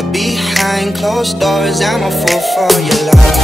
But behind closed doors, I'm a fool for your love.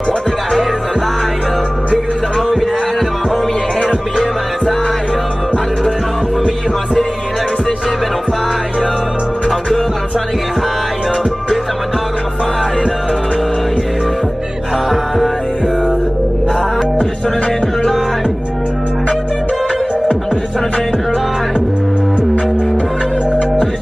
One thing I hate is a liar. Niggas that hold me down, and my homie and hate on me in my. I just went on for me and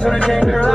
Just trying to change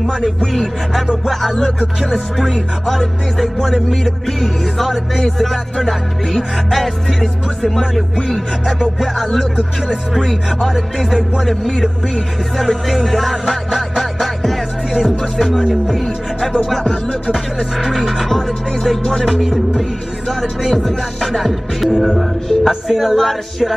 pussy, money, weed. Everywhere I look, a killing spree. All the things they wanted me to be is all the things that I turned out to be. Ass titties, pussy, money, weed. Everywhere I look, a killing spree. All the things they wanted me to be is everything that I like, like, like, like. Ass titties, pussy, money, weed. Everywhere I look, a killing spree. All the things they wanted me to be all the things that I out to be. I seen a lot of shit I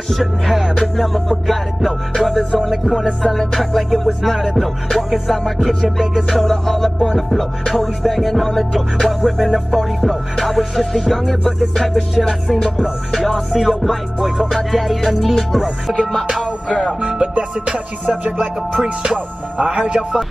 shouldn't have, but never forgot it though. Brothers on the corner selling crack like it was not a dough. Walk inside my kitchen, baking soda all up on the floor. Police banging on the door while gripping the 40 flow. I was just a youngin', but this type of shit I seen before. Y'all see a white boy, but my daddy a Negro. At my old girl, but that's a touchy subject like a pre-swope. I heard y'all fuck.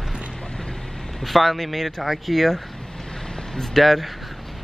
We finally made it to Ikea. It's dead.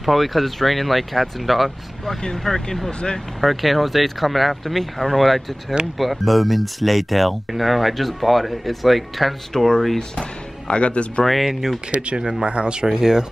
Probably because it's raining like cats and dogs. Fucking Hurricane Jose. Hurricane Jose's coming after me. I don't know what I did to him, but Moments later. right now I just bought it. It's like 10 stories. I got this brand new kitchen in my house right here.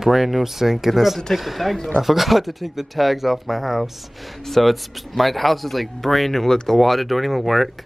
Brand new sink and Forgot this. to take the tags off. I forgot to take the tags off my house. So it's my house is like brand new. Look, the water don't even work.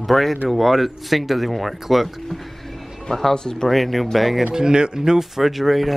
Brand new water sink doesn't even work. Look. My house is brand new, banging. New new refrigerator.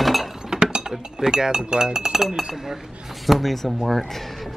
With big ass glass. Still need some work. Still need some work.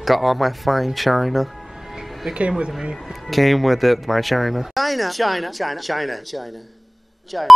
Got all my fine china. It came with me. Came with it, my china. China, China, China, China, China, China.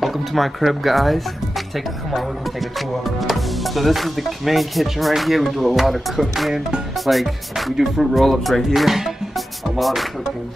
Welcome to my crib, guys. Take come on, we're gonna take a tour. So this is the main kitchen right here. We do a lot of cooking. Like we do fruit roll-ups right here. A lot of cooking.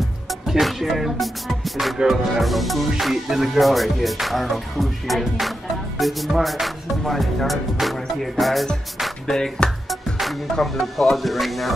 Kitchen. There's a girl I don't know who she. There's a girl right here. I don't know who she is. This is my this is my dining room right here, guys. Big. You can come to the closet right now.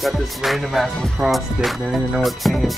Got, this random ass lacrosse stick. that I didn't know it came.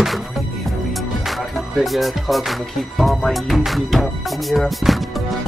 Got this big ass closet to keep all my Yeezys up here.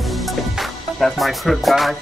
That's my crib, guys.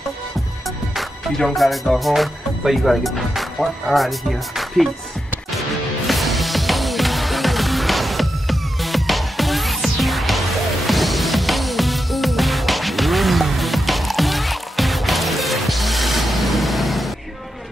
You don't gotta go home, but you gotta get the fuck out of here. Peace.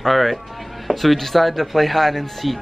Alright, so we decided to play hide and seek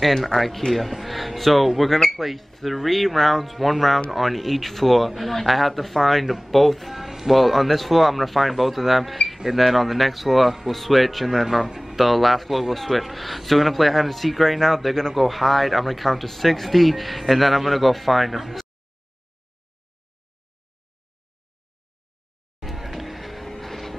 in Ikea. So we're gonna play three rounds, one round on each floor. I have to find both, well on this floor I'm gonna find both of them, and then on the next floor we'll switch, and then on the last floor we'll switch. So we're gonna play hide and seek right now. They're gonna go hide, I'm gonna count to 60, and then I'm gonna go find them.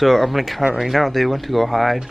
So I'm gonna count right now. They went to go hide.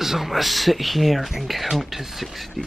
So I'm gonna sit here and count to 60.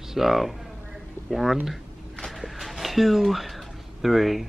So, one, two, three,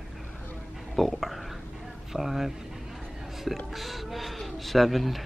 four, five, six, seven,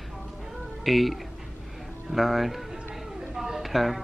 eight, nine, ten,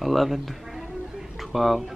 eleven, twelve,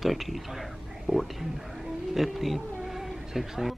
thirteen, fourteen, fifteen, sixteen.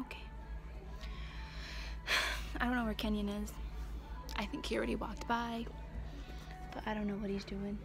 Okay. I don't know where Kenyan is. I think he already walked by, but I don't know what he's doing.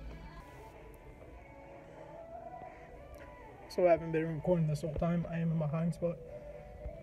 So I haven't been recording this whole time. I am in my hiding spot.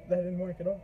That didn't work at all.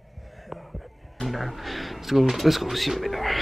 Now, let's go. Let's go see what they are.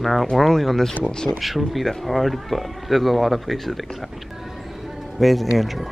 Now we're only on this floor, so it shouldn't be that hard. But there's a lot of places they can hide. Where's Andrew?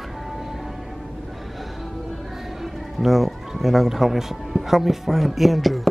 No, you're not gonna help me. f- Help me find Andrew.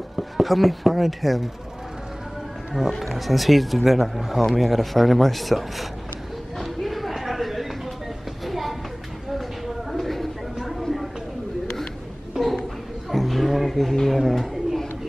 Help me find him. Well, since he's they're not gonna help me, I gotta find him myself. He's over here.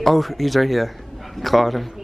Oh, he's right here. Caught him.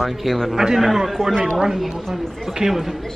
Find Kaylin I didn't even record me running the whole time. Okay with it.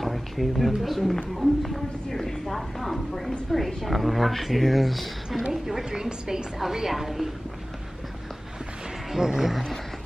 Find Kaylin. So many people. Series.com for inspiration I don't know where she is. to make your dream space a reality.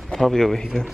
Probably over here.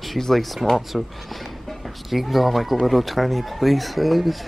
She's like small, so she can go on like little tiny places.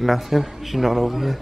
Nothing. She's not over here.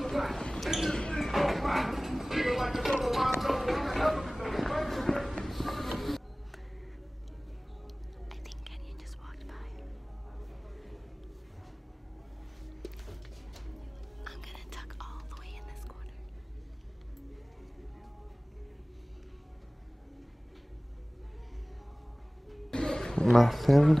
Nothing.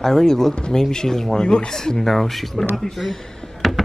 I already looked. Maybe she doesn't want to be. No, she's What about not. these right?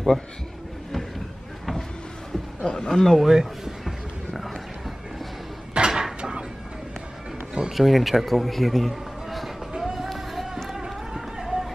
What? Oh, no, no way. Oh, so we didn't check over here. Then.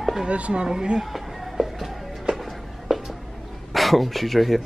Yeah, that's not over here. Oh, she's right here.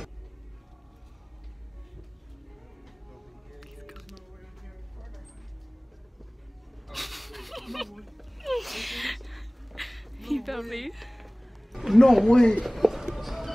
No way.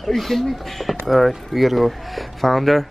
Are you kidding me? Alright, we gotta go. Found her.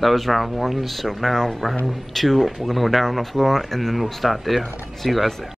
That was round one, so now round two, we're gonna go down the floor and then we'll start there. See you guys there.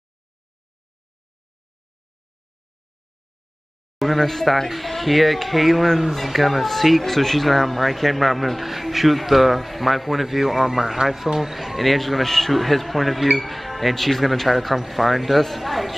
Gonna start here. Kaylin's gonna seek, so she's gonna have my camera. I'm gonna shoot the my point of view on my iPhone, and Andrew's gonna shoot his point of view, and she's gonna try to come find us.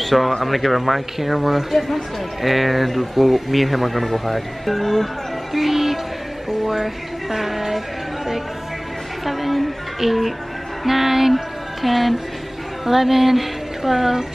So I'm gonna give her my camera, and we'll, me and him are gonna go hide. Two, three, four, five, six, seven, eight, nine, ten, eleven, twelve,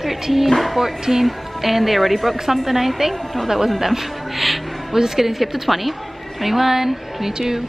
thirteen, fourteen, and they already broke something, I think. No, that wasn't them. We're just getting skipped to 20, 21, 22,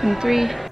23. I'm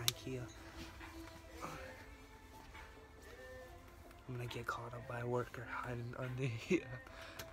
gonna get caught up by a worker hiding under here.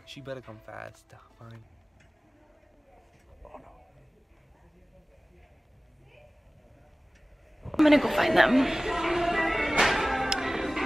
She better come fast. Fine. I'm gonna go find them.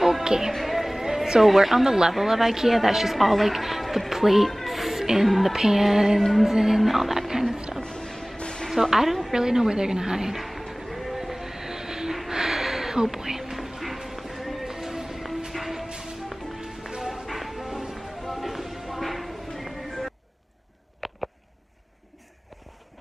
Okay. So we're on the level of Ikea that's just all like the plates and the pans and all that kind of stuff. So I don't really know where they're gonna hide. Oh boy.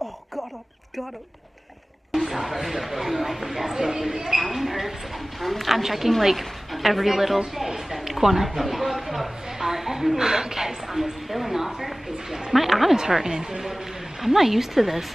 Oh, got up, got up. I'm checking like every little corner. Our everyday price on this billing offer is just My arm is hurting. I'm not used to this.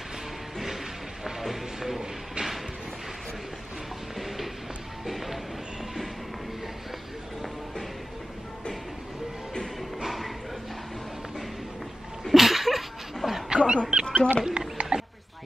Got up, got up.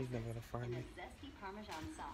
He's never gonna find me. zesty Parmesan sauce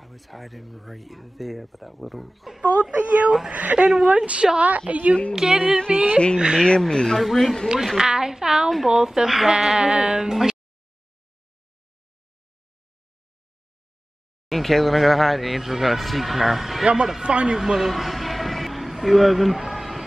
I was hiding right there, but that little. Both of you in one shot? Are you kidding He me? came near me. I ran towards her. I found both of them. Me and Kaylin are gonna hide, and Andrew's gonna seek now. Yeah, I'm gonna find you, mother. 11,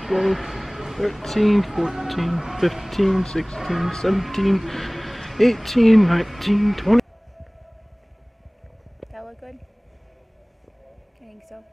12, 13, 14, 15, 16, 17, 18, 19, 20. That look good? I think so.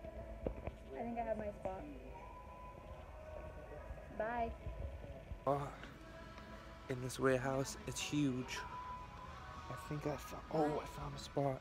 I think I have my spot. Bye. Oh, in this warehouse, it's huge. I think I found. Oh, I found a spot.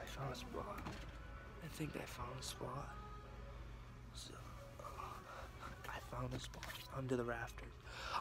I found a spot. I think I found a spot. So, I found a spot under the rafters.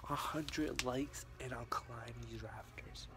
A hundred likes and I'll climb these rafters.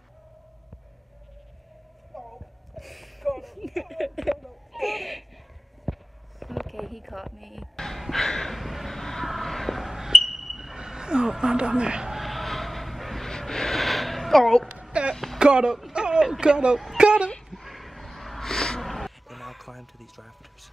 Oh god Okay, he caught me. Oh, I'm down there. Oh, eh, caught up. Oh, caught up. Caught up. And I'll climb to these rafters.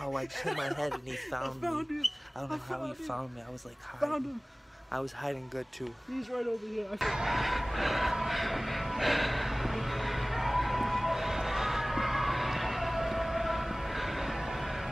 Ow, I just hit my head and he found Found me. you. I don't know I how he found found me. I was like hiding. Found him. I was hiding good too. He's right over here.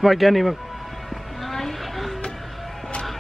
I getting even?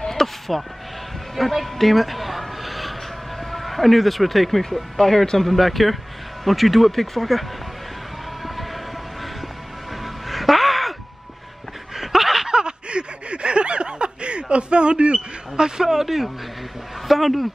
What the fuck? God damn it. I knew this would take me for. I heard something back here. Don't you do it, pig fucker. I found him! Found him.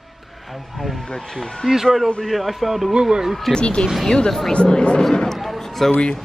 I was hiding good too. He's right over here. I found him. Where were you? He gave you the free slice. So we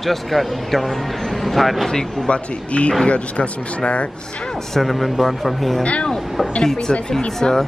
just got done with hide and seek. We're about to eat. We got just got some snacks. Cinnamon bun from here. Ow! And a free Pizza, of pizza.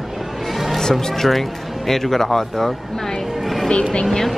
Some drink. Andrew got a hot dog. My vape thing here.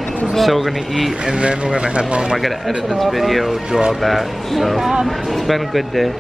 So we're gonna eat and then we're gonna head home. I gotta edit this video, do all that. So it's been a good day.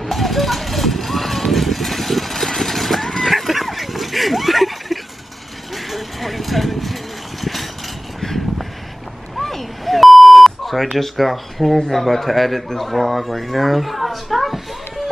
So I just got home. I'm about to edit this vlog right now.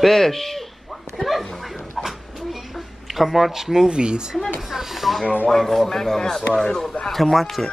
Bish! Come watch movies. You're gonna wanna go up and down the slide. Come watch it.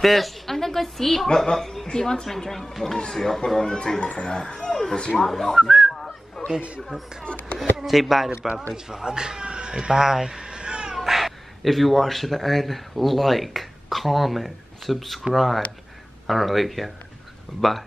Bish! I'm gonna go see. No, no. He wants my drink. Let me see. I'll put it on the table for now. Cause he will. Bish, look. Say bye to Brothers Vlog. Say bye. If you watch to the end, like, comment, subscribe. I don't really care. Bye.